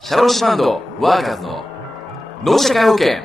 シャローシバンドワーカーズの脳社会保険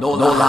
ノーラ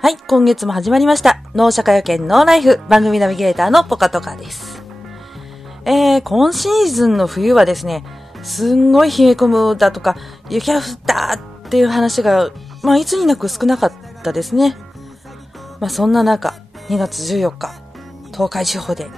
はい、今月も始まりました。脳社会保険ノーライフ番組ナビゲーターのポカトカです。えー、今シーズンの冬はですね、すんごい冷え込むだとか、雪が降ったっていう話が、まあ、いつになく少なかったですね。まあ、そんな中、2月14日、東海地方で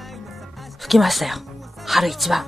吹きましたよ。春一番。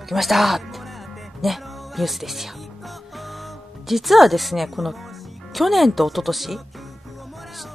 吹きましたって、ね、ニュースですよ。実はですね、この去年と一昨年、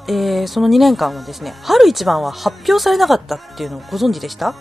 えー、その2年間はですね、春一番は発表されなかったっていうのをご存知でした？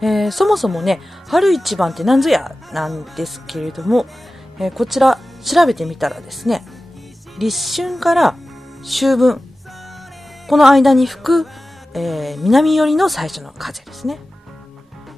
えー、そもそもね、春一番って何ぞやなんですけれども、えー、こちら調べてみたらですね、立春から秋分、この間に吹く、えー、南寄りの最初の風ですね。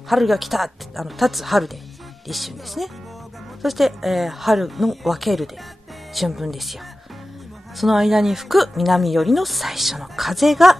春が来たって、あの、立つ春で立春ですね。そして、えー、春の分けるで春分ですよ。その間に吹く南寄りの最初の風が、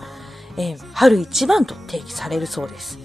えー、春一番と定義されるそうです。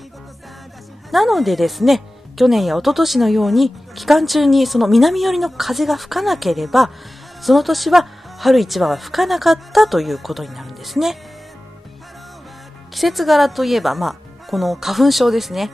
なのでですね、去年や一昨年のように期間中にその南寄りの風が吹かなければ、その年は春一番は吹かなかったということになるんですね。季節柄といえば、まあ、この花粉症ですね。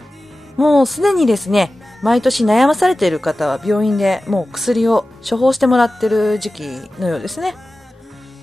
もうすでにですね、毎年悩まされている方は病院でもう薬を処方してもらってる時期のようですね。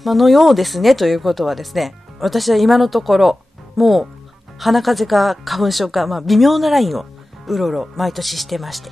まあ、のようですねということはですね、私は今のところ、もう鼻風邪か花粉症か、まあ、微妙なラインをうろうろ毎年してまして。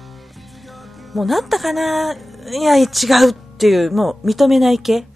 もうなったかないや、違うっていう、もう認めない系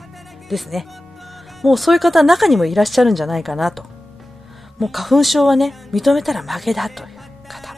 ですね。もうそういう方中にもいらっしゃるんじゃないかなと。もう花粉症はね、認めたら負けだという方。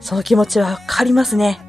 その気持ちはわかりますね。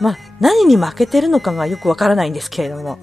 まあ、何に負けてるのかがよくわからないんですけれども。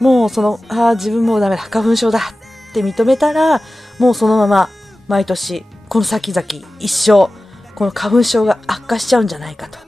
もうその、ああ、自分もうダメだ、花粉症だって認めたら、もうそのまま毎年、この先々、一生、この花粉症が悪化しちゃうんじゃないかと。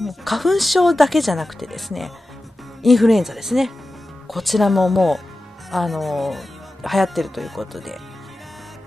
もう花粉症だけじゃなくてですね、インフルエンザですね。こちらももう、あのー、流行ってるということで、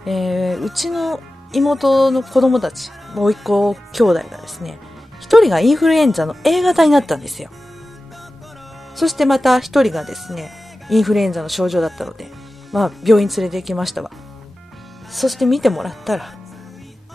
えー、うちの妹の子供たち、もう一個兄弟がですね、一人がインフルエンザの A 型になったんですよ。そしてまた一人がですね、インフルエンザの症状だったので、まあ病院連れて行きましたわ。そして見てもらったら、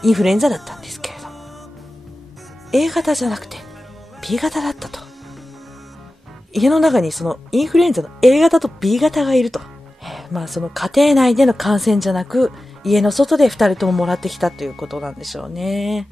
インフルエンザだったんですけれど、A 型じゃなくて B 型だったと。家の中にそのインフルエンザの A 型と B 型がいると。まあその家庭内での感染じゃなく、家の外で二人とももらってきたということなんでしょうね。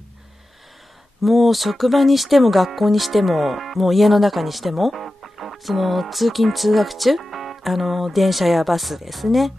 もう職場にしても学校にしても、もう家の中にしても、その通勤通学中、あの、電車やバスですね。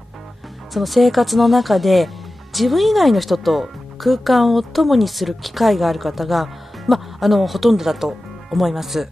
その生活の中で自分以外の人と空間を共にする機会がある方が、まあ、あの、ほとんどだと思います。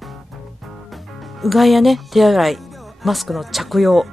うがいやね、手洗い、マスクの着用、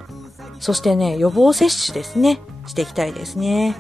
そしてね、予防接種ですね、していきたいですね。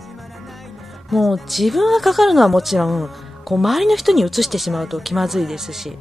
もう自分がかかるのはもちろん、こう周りの人に移してしまうと気まずいですし、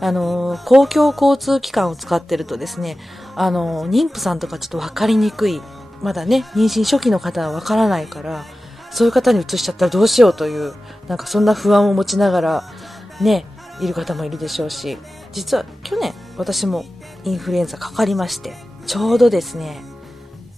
あの、公共交通機関を使ってるとですね、あの、妊婦さんとかちょっと分かりにくい、まだね、妊娠初期の方は分からないから、そういう方に移しちゃったらどうしようという、なんかそんな不安を持ちながら、ね、いる方もいるでしょうし、実は去年私もインフルエンザかかりまして、ちょうどですね、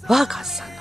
ワーカーズさんの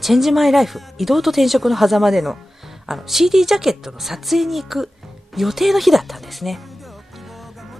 チェンジマイライフ移動と転職の狭間でのあの CD ジャケットの撮影に行く予定の日だったんですね。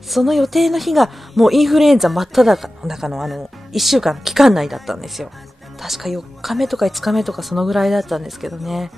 その予定の日がもうインフルエンザ真っ只中のあの1週間の期間内だったんですよ。確か4日目とか5日目とかそのぐらいだったんですけどね。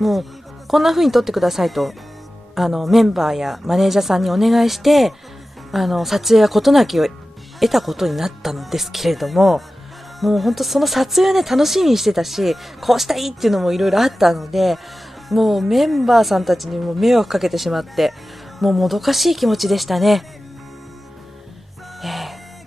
もうこんな風に撮ってくださいとあのメンバーやマネージャーさんにお願いしてあの撮影や事なきを得たことになったのですけれどももう本当その撮影はね楽しみにしてたしこうしたいっていうのもいろいろあったのでもうメンバーさんたちにも迷惑かけてしまってもうもどかしい気持ちでしたね、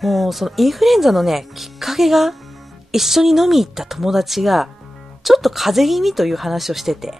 えー、もうそのインフルエンザのねきっかけが一緒に飲み行った友達がちょっと風邪気味という話をしてて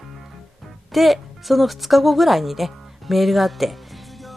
でその2日後ぐらいにねメールがあって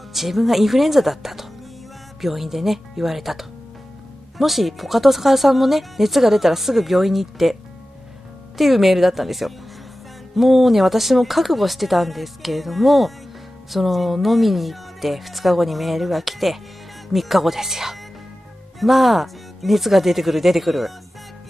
自分がインフルエンザだったと。病院でね言われたともしポカトサカさんもね熱が出たらすぐ病院に行ってっていうメールだったんですよ。もうね、私も覚悟してたんですけれども、その飲みに行って2日後にメールが来て、3日後ですよ。まあ、熱が出てくる出てくる。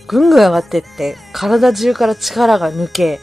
ぐんぐん上がってって、体中から力が抜け、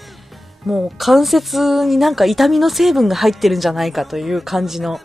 もう関節になんか痛みの成分が入ってるんじゃないかという感じの、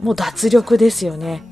もう脱力ですよね。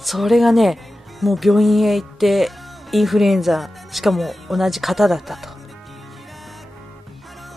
それがね、もう病院へ行ってインフルエンザ、しかも同じ方だったと。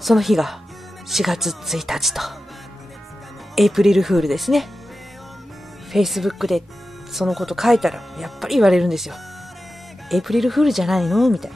その日が4月1日と。エイプリルフールですね。Facebook でそのこと書いたら、やっぱり言われるんですよ。エイプリルフールじゃないのみたい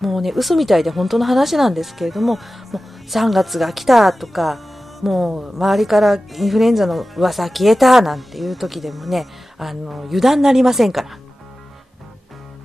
な。もうね、嘘みたいで本当の話なんですけれども、もう3月が来たとか、もう周りからインフルエンザの噂消えたなんていう時でもね、あの、油断なりませんから。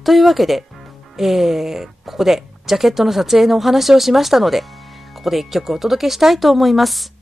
というわけで、えー、ここでジャケットの撮影のお話をしましたので、ここで一曲お届けしたいと思います。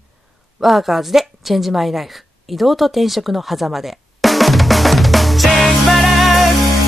ワーカーズでチェンジマイライフ。移動と転職の狭間で。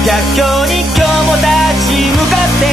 逆境に今日も立ち向かって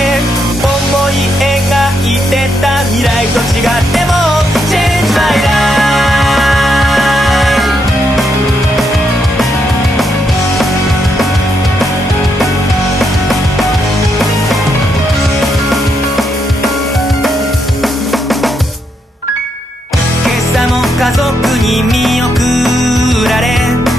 思い描いてた未来と違って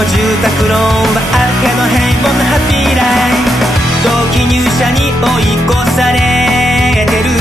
の住宅ローンはあるけど平凡なハッピーライフ同期入社に追い越されてる。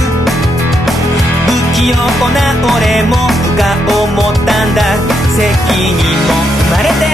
不器用な俺もが思ったんだ。責任も生まれて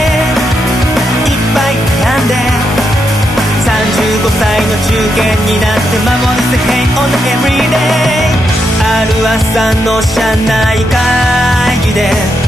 いっぱい悩んで。35歳の中堅になって守る世平穏な everyday ある朝の車内会議で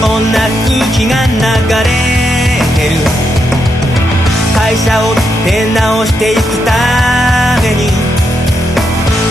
不穏な空気が流れてる。会社を出直していくために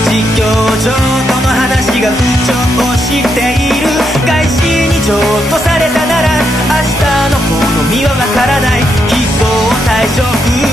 事業上との話が浮上している。外資に譲渡されたなら明日の好みはわからない。希望退職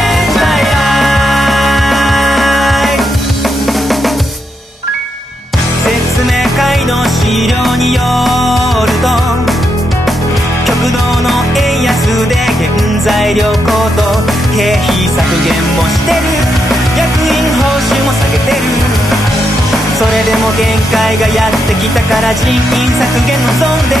人員削減望んでる。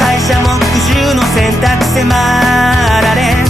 会社も復讐の選択迫られ。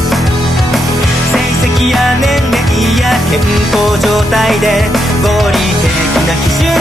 成績や年齢や健康状態で合理的な基準を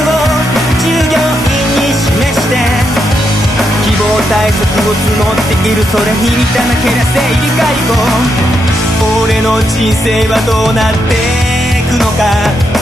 従業員に示して希望対策を募っているそれに満たなけりゃ生理解雇俺の人生はどうなっていくのか。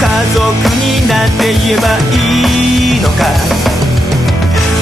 家族になって言えばいいのか。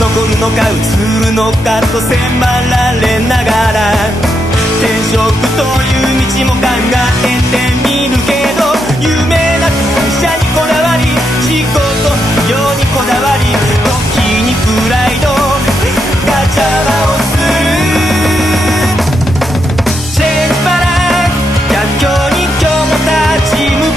残るのか移るのかと迫られながら。転職という道も考えてみるけど有名な会社にこだわり仕事のようにこだわり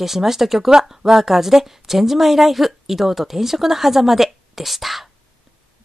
けしました曲は、ワーカーズで、チェンジマイライフ、移動と転職の狭間で、でした。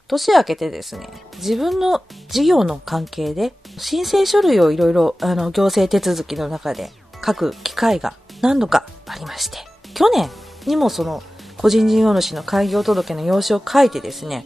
年明けてですね、自分の事業の関係で、申請書類をいろいろ、あの、行政手続きの中で書く機会が何度かありまして、去年にもその、個人事業主の開業届の用紙を書いてですね、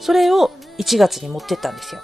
それを1月に持ってったんですよ。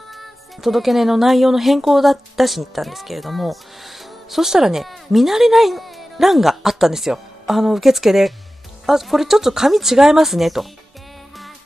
届け出の内容の変更だ出しに行ったんですけれども、そしたらね、見慣れない欄があったんですよ。あの、受付で、あ、これちょっと紙違いますね、と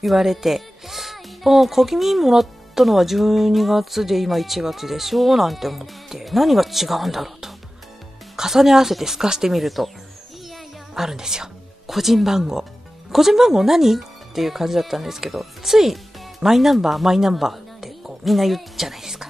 言われて、あ、鍵もらったのは12月で今1月でしょうなんて思って、何が違うんだろうと。重ね合わせて透かしてみると、あるんですよ。個人番号。個人番号何？っていう感じだったんですけど、ついマイナンバー、マイナンバーってこうみんな言うじゃないですか。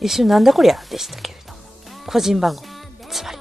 一瞬なんだこりゃ？でしたけれども。個人番号。つまり、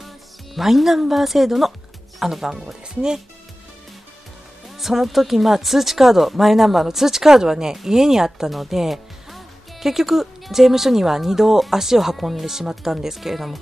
マイナンバー制度のあの番号ですね。その時、まあ通知カード、マイナンバーの通知カードはね、家にあったので、結局、税務署には2度足を運んでしまったんですけれども、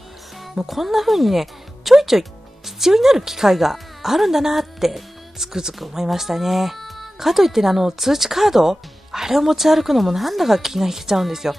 もうこんな風にね、ちょいちょい必要になる機会があるんだなってつくづく思いましたね。かといってあの通知カードあれを持ち歩くのもなんだか気が引けちゃうんですよ。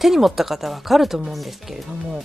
手に持った方わかると思うんですけれども、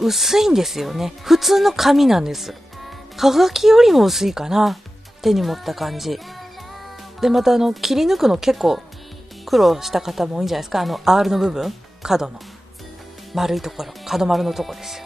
薄いんですよね。普通の紙なんです。はがきよりも薄いかな。手に持った感じ。で、またあの、切り抜くの結構苦労した方も多いんじゃないですか。あの、R の部分角の。丸いところ。角丸のとこですよ。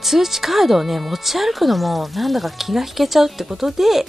通知カードをね、持ち歩くのもなんだか気が引けちゃうってことで、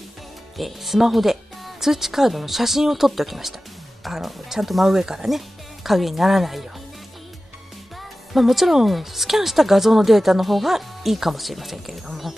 えスマホで通知カードの写真を撮っておきました。あの、ちゃんと真上からね、影にならないように。まあもちろん、スキャンした画像のデータの方がいいかもしれませんけれども、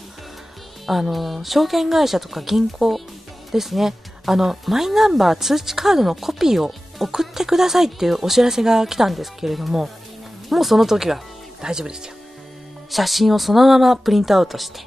あの、証券会社とか銀行ですね、あの、マイナンバー通知カードのコピーを送ってくださいっていうお知らせが来たんですけれども、もうその時は大丈夫ですよ。写真をそのままプリントアウトして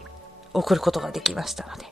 送ることができましたので、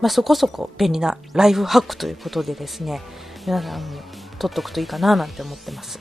まあ、そこそこ便利なライフハックということでですね、皆さんも撮っとくといいかななんて思ってます。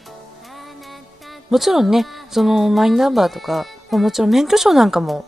もちろんね、そのマイナンバーとか、もちろん免許証なんかも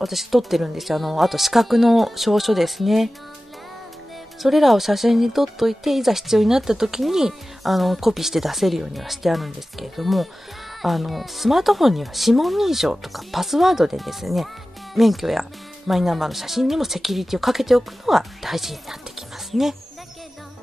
私撮ってるんですよ。あの、あと資格の証書ですね。それらを写真に撮っといて、いざ必要になった時に、あの、コピーして出せるようにはしてあるんですけれども、あの、スマートフォンには指紋認証とかパスワードでですね、免許やマイナンバーの写真にもセキュリティをかけておくのが大事になってきますね。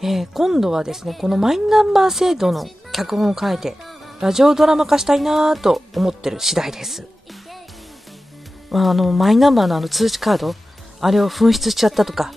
えー、今度はですね、このマイナンバー制度の脚本を書いて、ラジオドラマ化したいなぁと思ってる次第です。まあ、あの、マイナンバーのあの通知カード、あれを紛失しちゃったとか、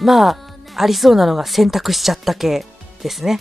まあ、ありそうなのが選択しちゃった系ですね。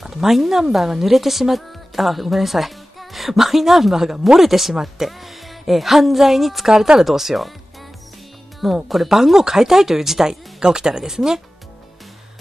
あと、マイナンバーが濡れてしまっ、あ、ごめんなさい。マイナンバーが漏れてしまって、えー、犯罪に使われたらどうしよう。もうこれ番号変えたいという事態が起きたらですね。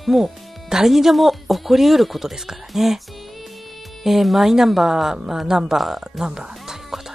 もう誰にでも起こり得ることですからね。えー、マイナンバー、まあ、ナンバー、ナンバーということで。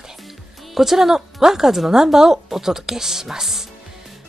こちらのワーカーズのナンバーをお届けします。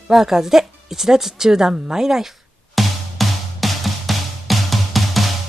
ワーカーズで一脱中断マイライフ。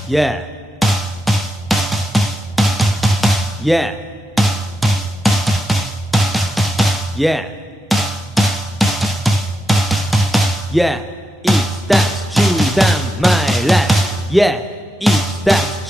Yeah. Yeah. Yeah. Yeah. It's that true down my life. Yeah.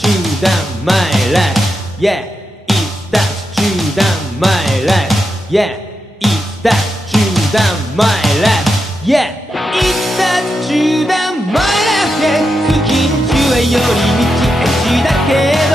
True than my life. Yeah. It's that true down my life. Yeah. It's that true down my life. Yeah. It's that true down my life. Yeah. 月に中へより道へだけど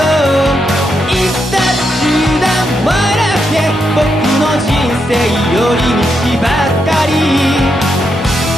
It's that true down my life. Yeah. 僕の人生より道ばっかり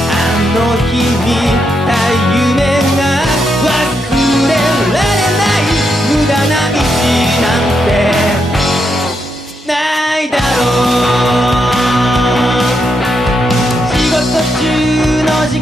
あの日見た夢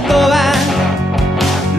人は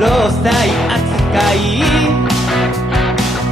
労災扱い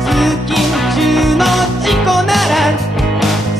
通勤中の事故なら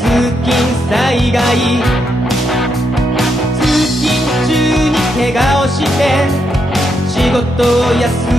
通勤災害通勤中に怪我をして仕事を休ん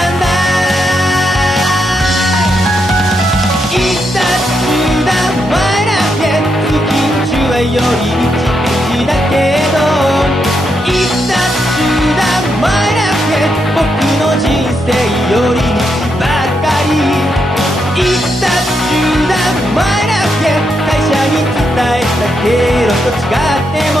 と違っても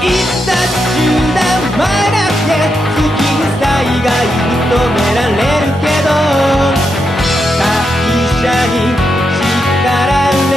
いつだ中断前だって好きに災害認められるけど会社に叱られ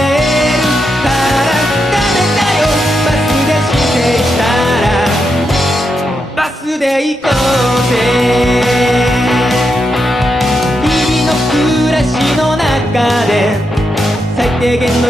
るからダメだよ。バスで指定したらバスで行こうぜ。日々の暮らしの中で最低限の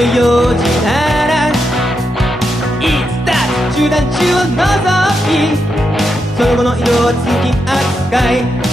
かい。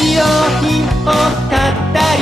日用品を買ったり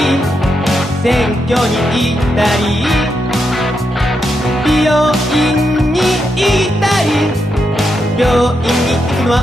選挙に行ったり美容院に行ったり病院に行くのは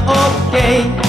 OK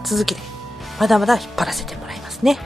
続きで、まだまだ引っ張らせてもらいますね。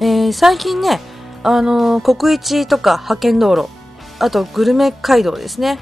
えー、最近ね、あのー国一とか派遣道路、あとグルメ街道ですね。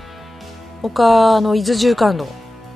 他、の、伊豆縦貫道。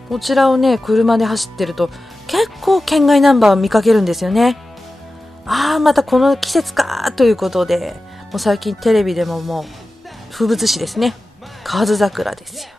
こちらをね、車で走ってると、結構県外ナンバーを見かけるんですよね。ああ、またこの季節かということで、もう最近テレビでももう、風物詩ですね。河津桜ですよ。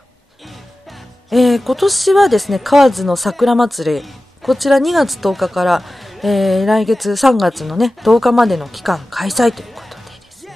えー今年はですね、河津の桜祭り、こちら2月10日から、えー来月3月のね、10日までの期間開催ということでですね、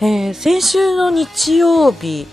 えー先週の日曜日、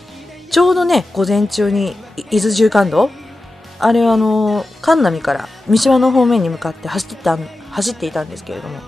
ちょうどね、午前中に伊豆縦貫道、あれはあのー神波から三島の方面に向かって走ってた走っていたんですけれども、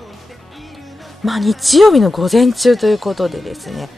まあ日曜日の午前中ということでですね、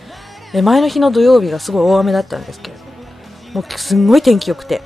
前の日の土曜日がすごい大雨だったんですけれども、もうすんごい天気良くて、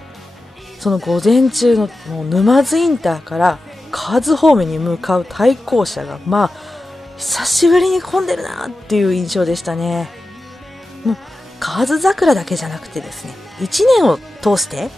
その午前中のもう沼津インターから河津方面に向かう対向車が、まあ、久しぶりに混んでるなっていう印象でしたね。もう、河津桜だけじゃなくてですね、一年を通して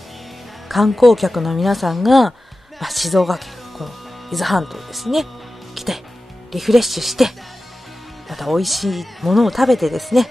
観光客の皆さんが、まあ、静岡県、この伊豆半島ですね、来て、リフレッシュして、また美味しいものを食べてですね、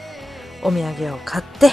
お土産を買って、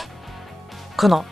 この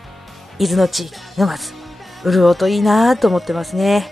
伊豆の地域、沼津、潤うといいなと思ってますね。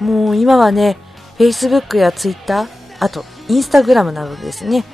もう今はね、Facebook や Twitter、あと Instagram などですね、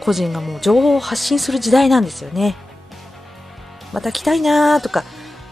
個人がもう情報を発信する時代なんですよね。また来たいなとか、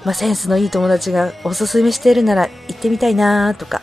まあ、センスのいい友達がおすすめしているなら行ってみたいなとか、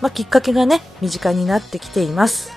まあ、きっかけがね、身近になってきています。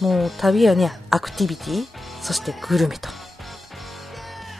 もう旅はね、アクティビティ、そしてグルメと。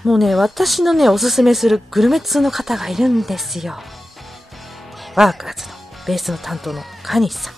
もうね、私のね、おすすめするグルメ通の方がいるんですよ。ワーカーズのベースの担当のカニさん。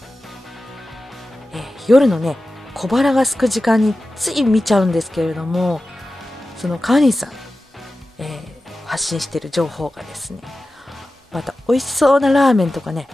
えー夜のね、小腹が空く時間につい見ちゃうんですけれども、そのカニさん、えー発信してる情報がですね、また美味しそうなラーメンとかね、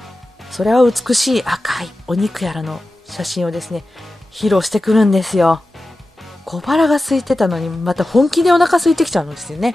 それは美しい赤いお肉やらの写真をですね、披露してくるんですよ。小腹が空いてたのに、また本気でお腹空いてきちゃうんですよね。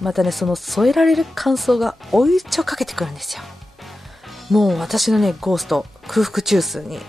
またね、その添えられる感想が追い打ちをかけてくるんですよ。もう私のね、ゴースト、空腹中枢に、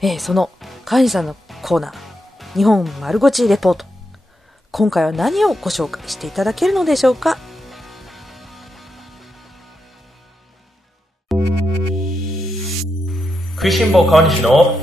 えーその、カニさんのコーナー、日本丸ごちレポート。今回は何をご紹介していただけるのでしょうか？食いしん坊川西の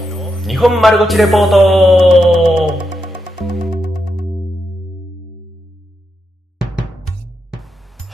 日本丸ごちレポート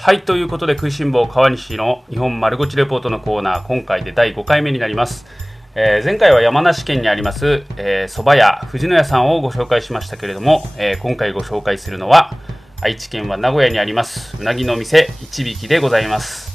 はいということで食いしん坊川西の日本丸ごちレポートのコーナー今回で第5回目になります、えー前回は山梨県にありますえー屋藤野屋さんをご紹介しましたけれども、えー今回ご紹介するのは愛知県は名古屋にありますうなぎの店一匹でございます、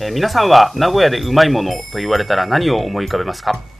え皆さんは名古屋でうまいものと言われたら何を思い浮かべますか？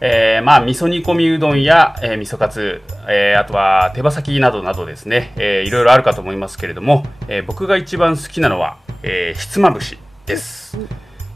えーまあ味噌煮込みうどんや、えー味噌カツ、えーあとは手羽先などなどですね、えーいろいろあるかと思いますけれども、えー僕が一番好きなのは、えーひつまぶしです、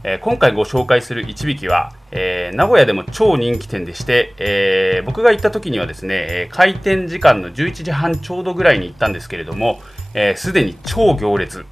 えー今回ご紹介する一匹は、えー名古屋でも超人気店でして、えー僕が行った時にはですね、えー開店時間の11時半ちょうどぐらいに行ったんですけれどもえーすで、に超行列。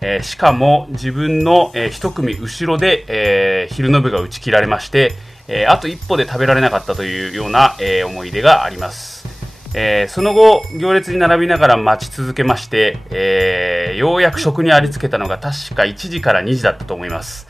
えーしかも自分の、えー一組後ろで、えー昼の部が打ち切られまして、えーあと一歩で食べられなかったというような、えー思い出があります、えーその後行列に並びながら待ち続けまして、えーようやく食にありつけたのが確か1時から2時だったと思います。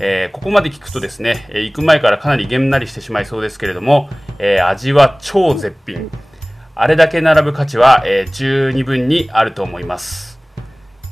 えここまで聞くとですね、え行く前からかなりげんなりしてしまいそうですけれども、え味は超絶品。あれだけ並ぶ価値は、えー十二分にあると思います。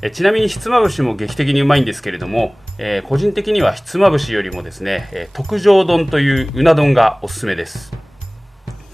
えちなみにひつまぶしも劇的にうまいんですけれども、えー個人的にはひつまぶしよりもですね、え特上丼といううな丼がおすすめです、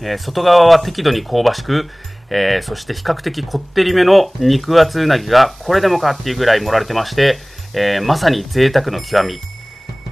えー外側は適度に香ばしく、えーそして比較的こってりめの肉厚うなぎがこれでもかっていうぐらい盛られてまして、えまさに贅沢の極み。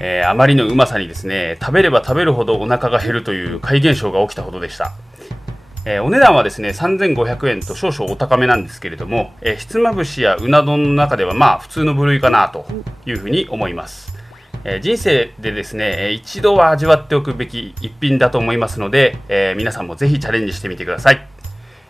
えあまりのうまさにですね食べれば食べるほどお腹が減るという怪現象が起きたほどでした、えーお値段はですね3500円と少々お高めなんですけれども、えーひつまぶしやうな丼の中ではまあ普通の部類かなというふうに思います、えー人生でですね一度は味わっておくべき一品だと思いますので、え皆さんもぜひチャレンジしてみてください。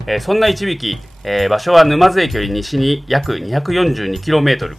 えそんな一匹、えー場所は沼津駅より西に約 242km、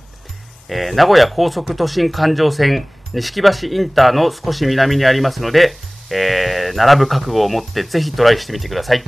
えー名古屋高速都心環状線錦橋インターの少し南にありますので、えー並ぶ覚悟を持ってぜひトライしてみてください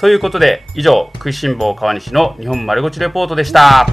ということで以上食いしん坊川西の日本丸ごちレポートでした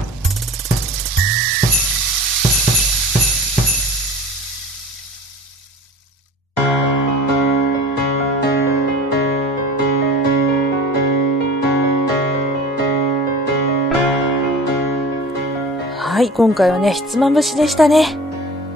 はい、今回はね、ひつまぶしでしたね。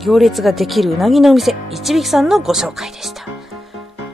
行列ができるうなぎのお店、一匹さんのご紹介でした。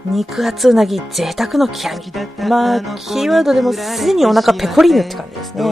肉厚うなぎ贅沢の極み。まあ、キーワードでもすでにお腹ペコリーヌって感じですね。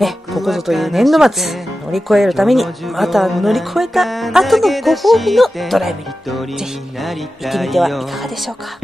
え、ここぞという年度末、乗り越えるために、また乗り越えた後のご褒美のドライブに、ぜひ行ってみてはいかがでしょうか。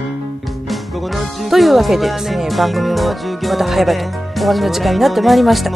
というわけでですね、番組もまた早々と終わりの時間になってまいりました。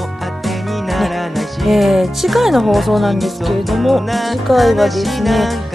えー次回の放送なんですけれども次回はですね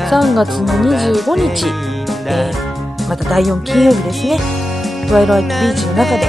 3月の25日、えーまた第4金曜日ですね。トワイライトビーチの中で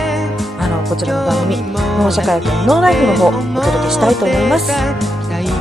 あのこちらの番組「脳社会のノーライフ」の方お届けしたいと思います。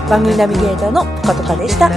番組ナビゲーターのポカトカでした。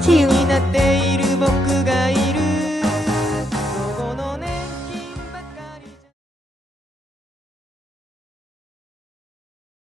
See you!